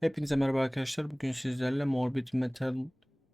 Hepinize merhaba arkadaşlar. Bugün sizlerle Morbid Metal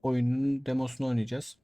oyununun demosunu oynayacağız.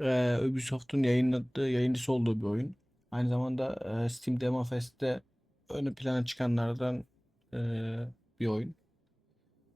Ee, Ubisoft'un yayınladığı, yayıncısı olduğu bir oyun. Aynı zamanda e, Steam Demo Fest'te ön plana çıkanlardan e, bir oyun.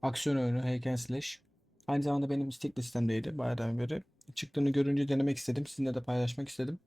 Aksiyon oyunu, hack slash. Aynı zamanda benim istek listemdeydi bayağıdan beri. Çıktığını görünce denemek istedim. Sizinle de paylaşmak istedim.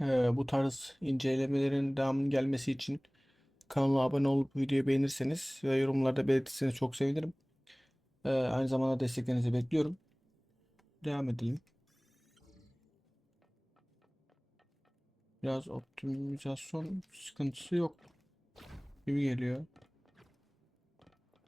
Ee, bu tarz incelemelerin devamının gelmesi için Kanala abone olup videoyu beğenirseniz ve yorumlarda belirtirseniz çok sevinirim. Ee, aynı zamanda desteklerinizi bekliyorum. Devam edelim. Biraz optimizasyon sıkıntısı yok gibi geliyor.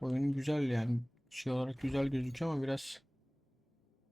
Oyun güzel yani şey olarak güzel gözüküyor ama biraz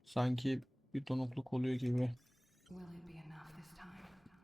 sanki bir donukluk oluyor gibi.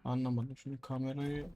Anlamadım. Şimdi kamerayı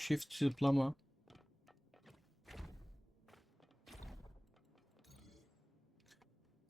Shift zıplama.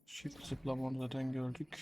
Shift zıplama onu zaten gördük.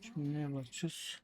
Şimdi neye bakacağız?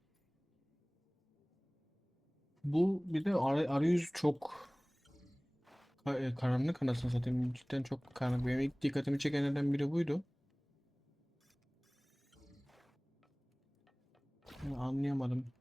Bu bir de ar arayüz çok e, karanlık anasını satayım. Cidden çok karanlık. Benim ilk dikkatimi çekenlerden biri buydu. Anlayamadım.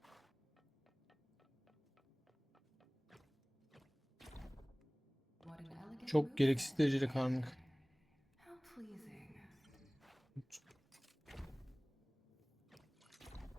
Çok gereksiz derecede karanlık.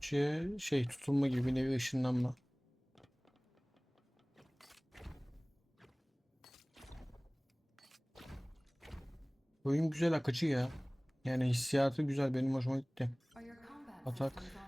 Şey, şey tutulma gibi bir nevi ışınlanma. Oyun güzel akıcı ya. Yani hissiyatı güzel benim hoşuma gitti. Atak.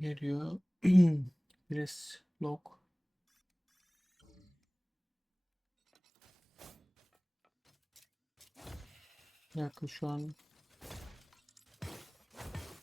Ne diyor? Bir dakika şu an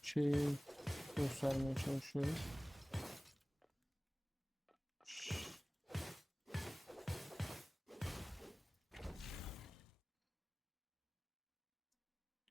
şeyi göstermeye çalışıyorum.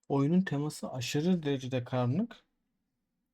Oyunun teması aşırı derecede karanlık.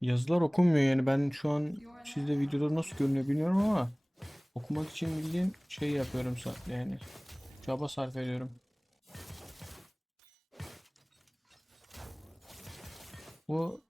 Yazılar okunmuyor yani ben şu an sizde videoda nasıl görünüyor bilmiyorum ama okumak için bildiğin şey yapıyorum yani çaba sarf ediyorum. Bu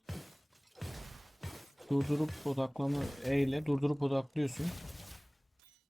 durdurup odaklama E ile durdurup odaklıyorsun.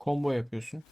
Combo yapıyorsun.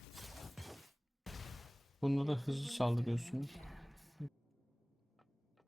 Bunda da hızlı saldırıyorsun.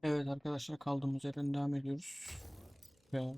Evet arkadaşlar kaldığımız yerden devam ediyoruz. Ve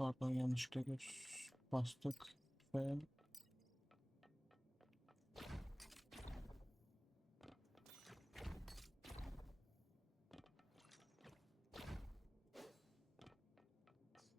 pardon yanlışlıkla göz bastık ve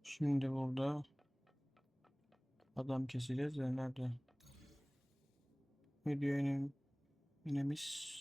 Şimdi burada adam keseceğiz de nerede? Enem, enemiz?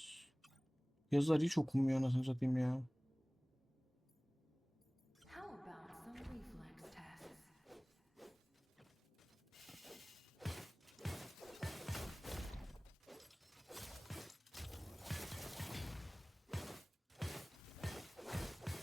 Yazılar hiç okunmuyor anasını satayım ya.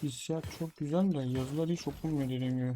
Hissiyat çok güzel de yazılar hiç okunmuyor dediğim gibi.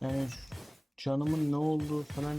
Yani canımın ne olduğu falan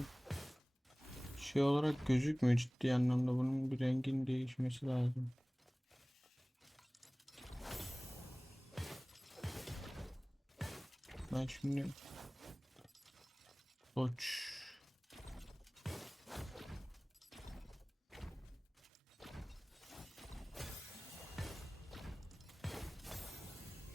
şey olarak gözükmüyor ciddi anlamda. Bunun bir rengin değişmesi lazım. Ben şimdi Koç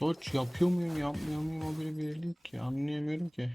Dodge yapıyor muyum yapmıyor muyum o bile belli değil ki anlayamıyorum ki.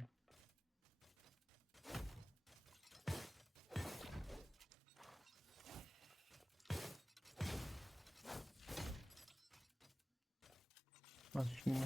Bak şimdi.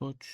Dodge.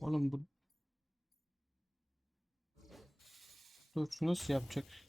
Oğlum bu Dodge nasıl yapacak?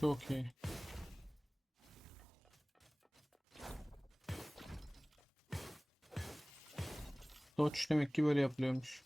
Çok iyi. Dodge demek ki böyle yapılıyormuş.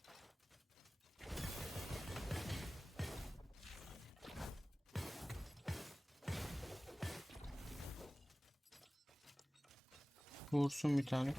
Vursun bir tane.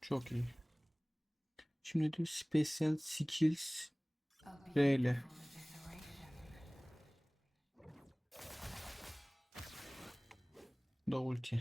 Çok iyi. Şimdi diyor Special Skills R ile. Da ulti.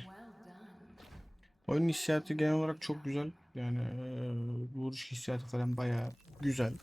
Oyun hissiyatı genel olarak çok güzel. Yani eee, vuruş hissiyatı falan bayağı güzel.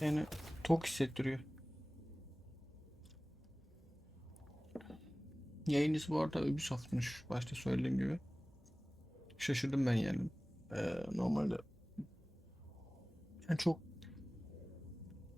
Yani tok hissettiriyor. Yayıncısı bu arada Ubisoft'muş. Başta söylediğim gibi. Şaşırdım ben yani. Eee, normalde yani çok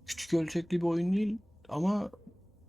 küçük ölçekli bir oyun değil ama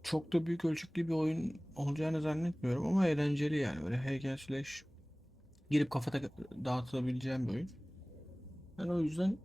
çok da büyük ölçekli bir oyun olacağını zannetmiyorum ama eğlenceli yani böyle heykel slash girip kafa tak- dağıtabileceğim bir oyun. Yani o yüzden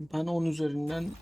ben 10 üzerinden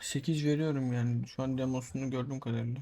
8 veriyorum yani şu an demosunu gördüğüm kadarıyla.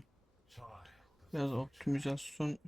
Biraz optimizasyon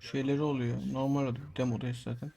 şeyleri oluyor. Normal demodayız zaten.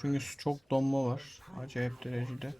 Çünkü çok donma var. Acayip derecede.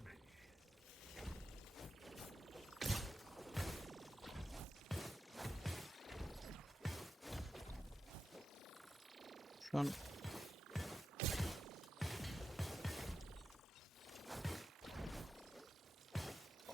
Şu an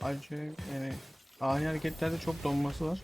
acayip yani ani hareketlerde çok donması var.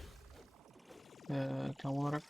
Ee, tam olarak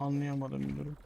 anlayamadım bir durum.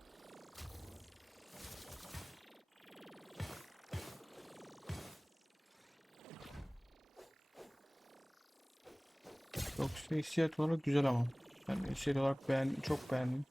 Yoksa hissiyat olarak güzel ama. Ben hissiyat olarak beğen çok beğendim.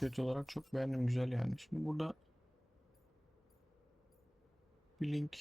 Hissiyat olarak çok beğendim. Güzel yani. Şimdi burada Blink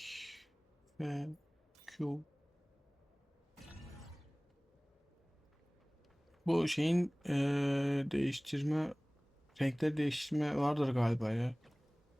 ve Q Bu şeyin eee, değiştirme renkleri değiştirme vardır galiba ya.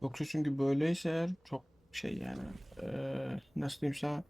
Yoksa çünkü böyleyse eğer çok şey yani eee, nasıl diyeyim sana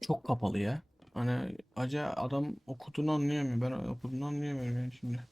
çok kapalı ya. Hani acaba adam okuduğunu anlayamıyor. Ben okuduğunu anlayamıyorum yani şimdi.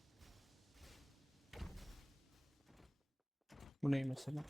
Bu ne mesela?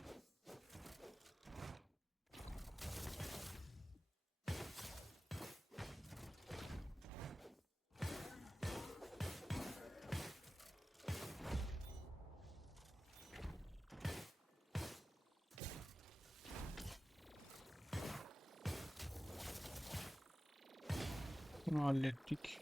Bunu hallettik.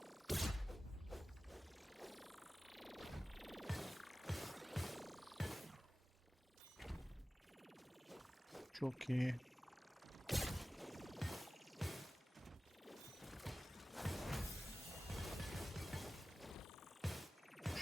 Çok iyi.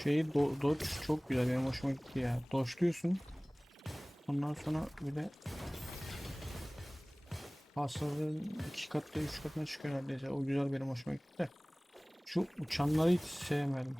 Şeyi do dodge çok güzel benim hoşuma gitti ya. Dodge'luyorsun. Ondan sonra bir de hasarın iki katlı üç katına çıkıyor neredeyse. O güzel benim hoşuma gitti. Şu uçanları hiç sevmedim.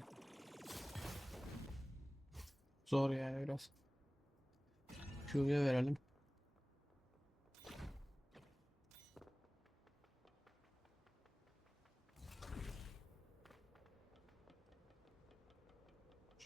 Zor yani biraz. Q'ya verelim.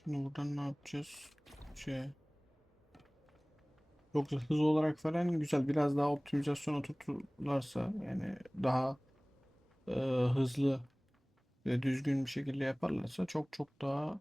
Şimdi buradan ne yapacağız? Şey. Yoksa hız olarak falan güzel. Biraz daha optimizasyon oturturlarsa yani daha e, hızlı ve düzgün bir şekilde yaparlarsa çok çok daha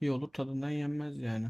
iyi olur. Tadından yenmez yani.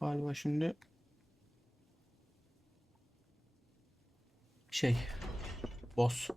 Galiba şimdi Şey. Boss.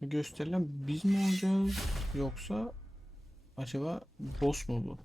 Gösterilen biz mi olacağız yoksa acaba boss mu bu?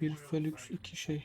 Bir Felix iki şey.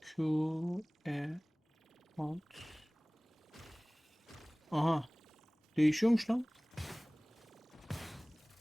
Q E Alt. Aha. Değişiyormuş lan.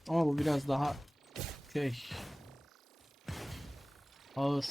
Ama bu biraz daha şey ağır.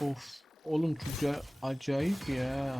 Of. Oğlum çocuğa acayip ya.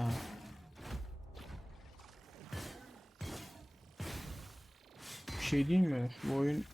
Bir şey değil mi? Bu oyun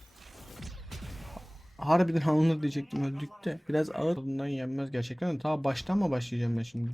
harbiden alınır diyecektim öldük de. Biraz ağır tadından yenmez gerçekten. Ta baştan mı başlayacağım ben şimdi?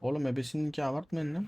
Oğlum ebesininki abartmayın lan.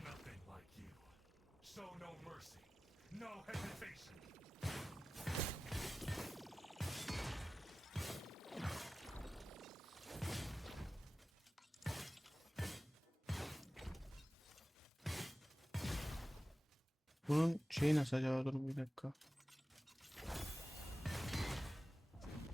Bunun şeyi nasıl acaba? Dur bir dakika.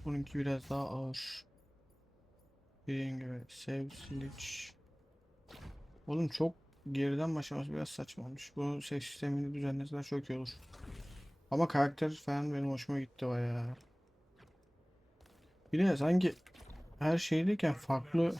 Bununki biraz daha ağır. Dediğim gibi save silic. Oğlum çok geriden başlaması biraz saçma olmuş. Bu save sistemini düzenleseler çok iyi olur. Ama karakter falan benim hoşuma gitti bayağı. Bir de sanki her şeydeyken farklı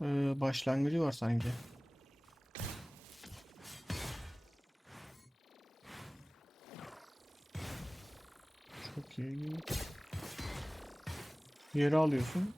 e, başlangıcı var sanki. Yere alıyorsun.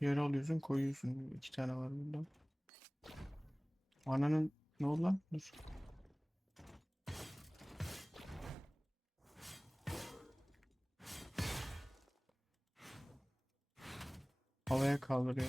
Yere alıyorsun, koyuyorsun. İki tane var burada. Ananın ne oldu lan? Dur. Havaya kaldırıyor.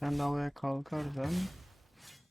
Sen de havaya kalkarsan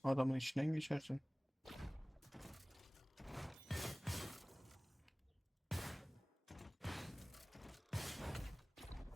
adamın içinden geçersin.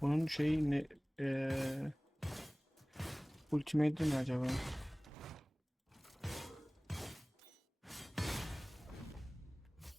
Bunun şeyi ne eee Ultimate ne acaba?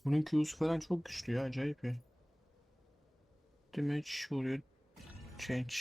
Bunun Q'su falan çok güçlü ya acayip ya. Damage vuruyor. Change.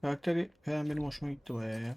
Karakteri falan benim hoşuma gitti bayağı ya.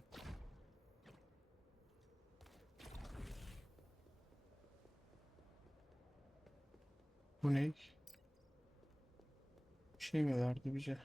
Bu ne? Şey mi verdi bize?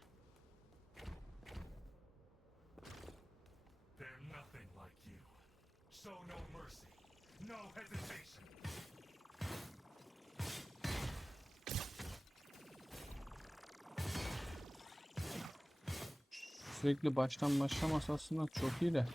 Sürekli baştan başlaması aslında çok iyi de.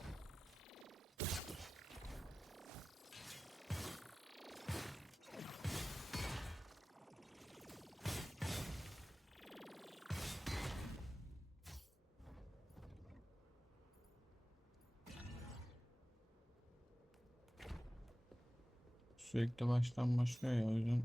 Sürekli baştan başlıyor ya o yüzden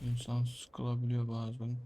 insan sıkılabiliyor bazen.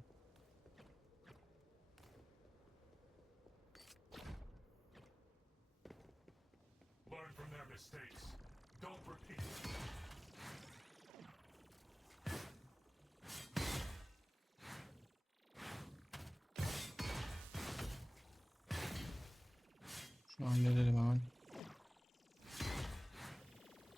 Şu an halledelim hemen.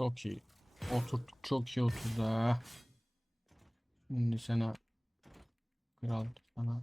Çok iyi. Oturttuk çok iyi oturdu ha. Şimdi sana kral sana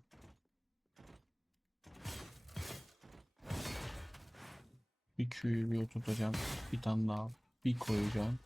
bir Q'yu bir oturtacağım. Bir tane daha bir koyacağım.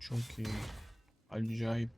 Çok iyi. Acayip.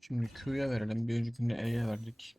Şimdi Q'ya verelim. Bir öncekinde E'ye verdik.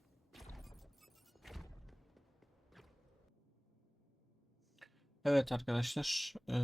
Evet arkadaşlar, eee,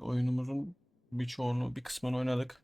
oyunumuzun birçoğunu, bir kısmını oynadık.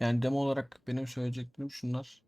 Yani demo olarak benim söyleyeceklerim şunlar.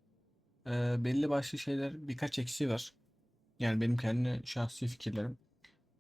Eee, belli başlı şeyler, birkaç eksiği var. Yani benim kendi şahsi fikirlerim.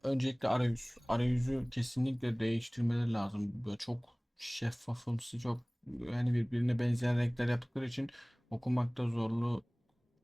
Öncelikle arayüz. Arayüzü kesinlikle değiştirmeleri lazım. Böyle çok şeffafımsı, çok yani birbirine benzeyen renkler yaptıkları için okumakta zorluğu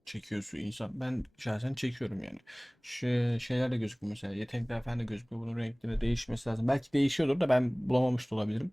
çekiyorsun insan. Ben şahsen çekiyorum yani. Şu şeyler de gözüküyor mesela. Yetenekler falan da gözüküyor. Bunun renkleri değişmesi lazım. Belki değişiyordur da ben bulamamış da olabilirim.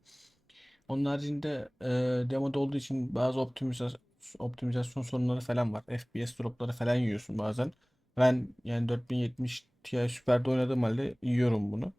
Onun haricinde e, demoda olduğu için bazı optimizasyon, optimizasyon sorunları falan var. FPS dropları falan yiyorsun bazen. Ben yani 4070 Ti Super'de oynadığım halde yiyorum bunu.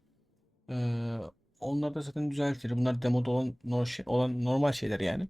Ee, onlar da zaten düzeltir. Bunlar demoda olan, şey- olan normal şeyler yani.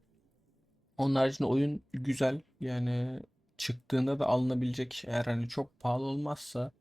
Onun haricinde oyun güzel. Yani çıktığında da alınabilecek eğer hani çok pahalı olmazsa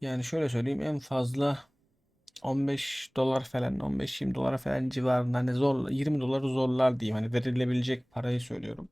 yani şöyle söyleyeyim en fazla 15 dolar falan 15-20 dolar falan civarında hani zor 20 doları zorlar diyeyim hani verilebilecek parayı söylüyorum.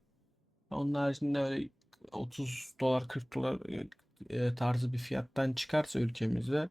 Onun haricinde öyle 30 dolar 40 dolar e, tarzı bir fiyattan çıkarsa ülkemizde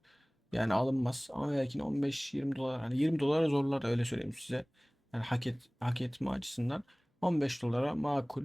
yani alınmaz. Ama belki 15-20 dolar hani 20 dolara zorlar öyle söyleyeyim size. Yani hak et, hak etme açısından 15 dolara makul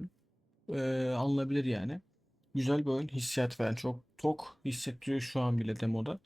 e, alınabilir yani. Güzel bir oyun. Hissiyat falan çok tok hissettiriyor şu an bile demoda.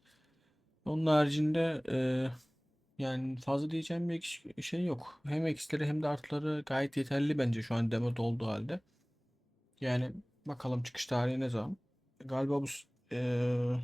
Onun haricinde e, yani fazla diyeceğim bir şey yok. Hem eksileri hem de artıları gayet yeterli bence şu an demoda olduğu halde. Yani bakalım çıkış tarihi ne zaman? Galiba bu eee,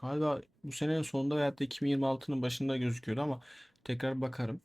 galiba bu senenin sonunda veyahut da 2026'nın başında gözüküyordu ama tekrar bakarım.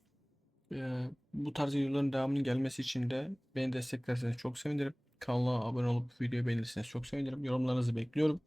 Bu tarz videoların devamının gelmesi için de beni desteklerseniz çok sevinirim. Kanala abone olup videoyu beğenirseniz çok sevinirim. Yorumlarınızı bekliyorum.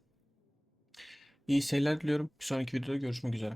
İyi seyirler diliyorum. Bir sonraki videoda görüşmek üzere.